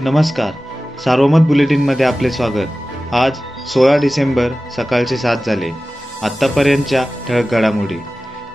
नमस्कार. सार्वमत बुलेटिनमध्ये आपले स्वागत. आज सोळा डिसेंबर सकाळचे सात झाले. आत्तापर्यंतच्या ठळक घडामोडी.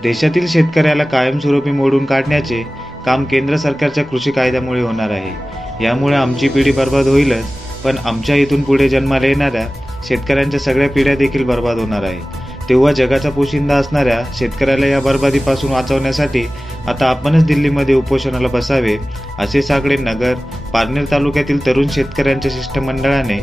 देशातील शेतकऱ्याला कायमस्वरूपी मोडून काढण्याचे काम केंद्र सरकारच्या कृषी कायद्यामुळे होणार आहे. यामुळे आमची पिढी बर्बाद होईलच पण आमच्या इथून पुढे जन्माला येणाऱ्या शेतकऱ्यांच्या सगळ्या पिढ्या देखील बर्बाद होणार आहे तेव्हा जगाचा पोशिंदा असणाऱ्या शेतकऱ्याला या बरबादीपासून वाचवण्यासाठी आता आपणच दिल्लीमध्ये उपोषणाला बसावे असे सागडे नगर पारनेर तालुक्यातील तरुण शेतकऱ्यांच्या शिष्टमंडळाने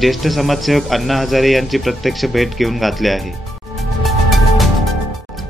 ज्येष्ठ समाजसेवक अण्णा हजारे यांची प्रत्यक्ष भेट घेऊन घातली आहे.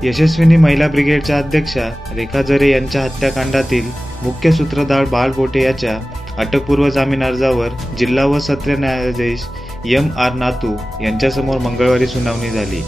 यशस्विनी महिला ब्रिगेडच्या अध्यक्षा रेखा जरे यांच्या हत्याकांडातील मुख्य सूत्रधार बाळ बोटे याच्या अटकपूर्व जामीन अर्जावर जिल्हा व सत्र न्यायाधीश एम आर नातू यांच्यासमोर मंगळवारी सुनावणी झाली.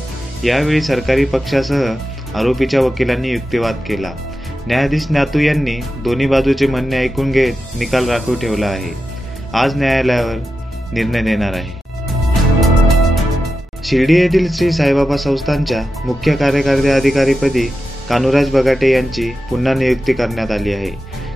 यावेळी सरकारी पक्षासह आरोपीच्या वकिलांनी युक्तिवाद केला. न्यायाधीश नातू यांनी दोन्ही बाजूचे म्हणणे ऐकून घेत निकाल राखीव ठेवला आहे. आज न्यायालयावर निर्णय देणार आहे. शिर्डी येथील श्री साईबाबा संस्थांच्या मुख्य कार्यकारी अधिकारीपदी कानुराज बगाटे यांची पुन्हा नियुक्ती करण्यात आली आहे.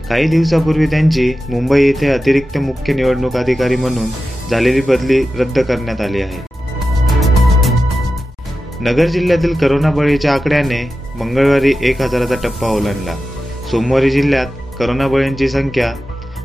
काही दिवसापूर्वी त्यांची मुंबई येथे अतिरिक्त मुख्य निवडणूक अधिकारी म्हणून झालेली बदली रद्द करण्यात आली आहे. नगर जिल्ह्यातील करोना बळीच्या आकड्याने मंगळवारी एक हजाराचा टप्पा ओलांडला. सोमवारी जिल्ह्यात करोना बळींची संख्या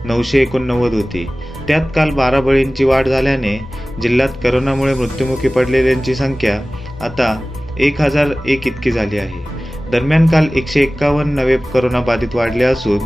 नऊशे एकोणनव्वद होती. त्यात काल बारा बळींची वाढ झाल्याने जिल्ह्यात करोनामुळे मृत्युमुखी पडलेल्यांची संख्या आता एक हजार एक इतकी झाली आहे. दरम्यान काल एकशे एक्कावन्न नवे करोना बाधित वाढले असून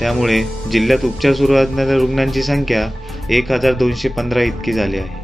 त्यामुळे जिल्ह्यात उपचार सुरू असणाऱ्या रुग्णांची संख्या एक हजार दोनशे पंधरा इतकी झाली आहे.